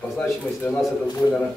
По значимости для нас этот бой, наверное,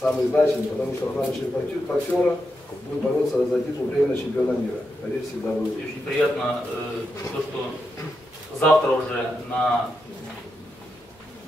самый значимый, потому что наших боксера будут бороться за титул временного чемпиона мира. Поверь, всегда будет. очень приятно э, то, что завтра уже на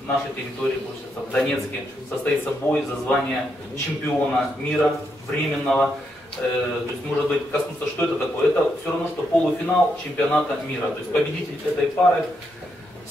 нашей территории, получается, в Донецке, состоится бой за звание чемпиона мира временного. Э, то есть, может быть, коснуться, что это такое? Это все равно, что полуфинал чемпионата мира. То есть победитель этой пары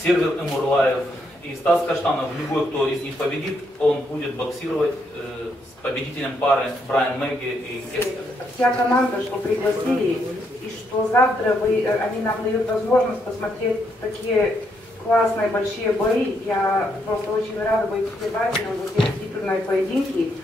Сергей Эмурлаев и Стас Каштанов, любой, кто из них победит, он будет боксировать э, с победителем пары Брайан Мэгги и Кеслер. Вся команда, что пригласили, и что завтра вы, они нам дают возможность посмотреть такие классные большие бои. Я просто очень рада быть преподавателем вот эти титульные поединки.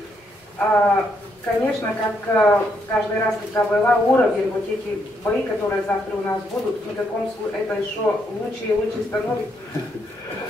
А, конечно, как э, каждый раз, когда была уровень, вот эти бои, которые завтра у нас будут, в никаком случае это еще лучше и лучше становится.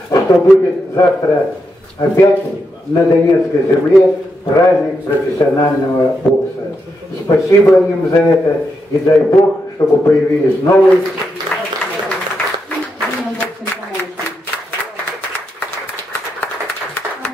что будет завтра опять на Донецкой земле праздник профессионального бокса. Спасибо им за это и дай Бог, чтобы появились новые.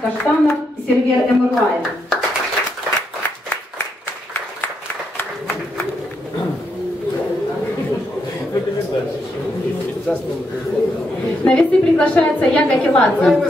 Каштанов, Сергей Эмурлаев. На весы приглашается Яга Хиладзе.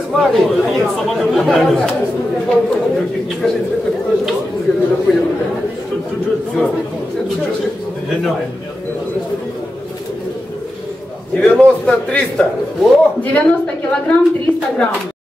Девяносто триста. 90 килограмм, 300 грамм.